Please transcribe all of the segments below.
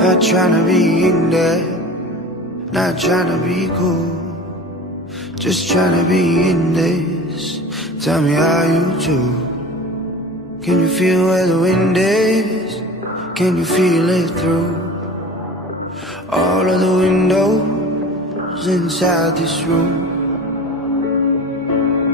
Not trying to be indie, not trying to be cool. Just trying to be in this. Tell me how you do. Can you feel where the wind is? Can you feel it through all of the windows inside this room?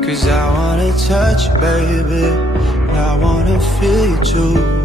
Cause I wanna touch you, baby. I wanna feel you too.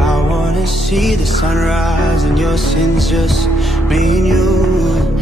I wanna see the sunrise and your sins just me and you.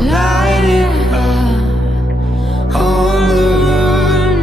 Light it up on the run.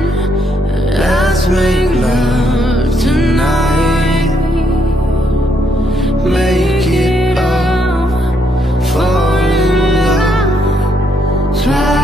Let's make love tonight. Make it up, fall in love twice.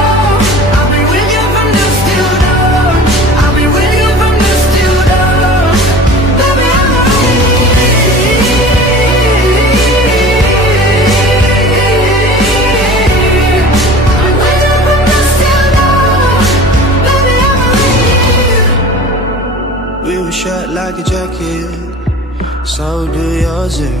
Shut like a jacket, so do yours. eh?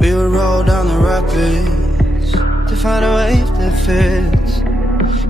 We would roll down the rapids to find a wave that fits.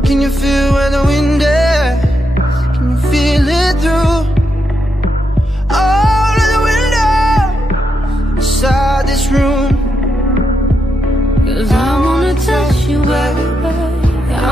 Can you feel where the wind is? Can you feel it through all of the windows inside this room? Cause I wanna touch you, baby.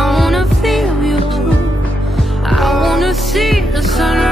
I wanna feel you too. I wanna see the sunrise